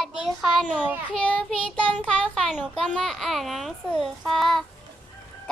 วัสดีค่ะ หนูชื่อพี่ต้นข้าวค่ะ หนูก็มาอ่านหนังสือค่ะ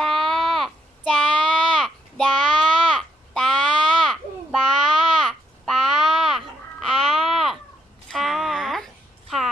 กา จา ดา ตา บา ปา อาขาขา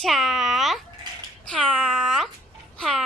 ฉา ถา ผา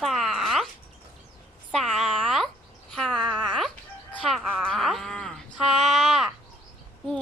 ฝา สา หา ขา คา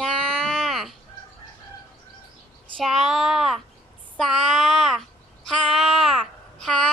งา ชา ซา ทา ทา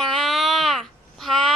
นา พา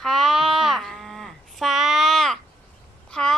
พา ฟาพา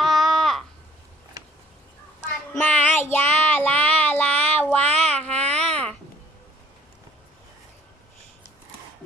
มายา ลา ลาวาหา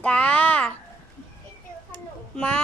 กา มา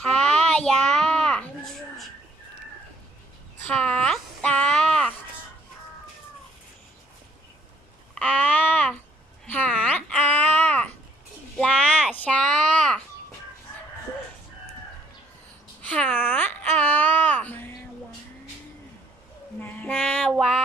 ทายาขา ชา หาอานาวา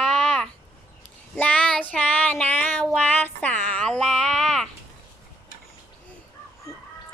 ราชานาวาสาลา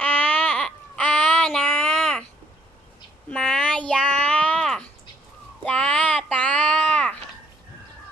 อาอานา มายาลาตา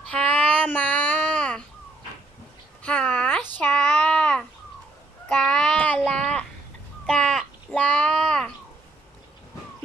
พามา หาชา กา ลากะลา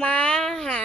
มาหา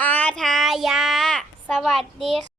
อาทายา สวัสดีค่ะ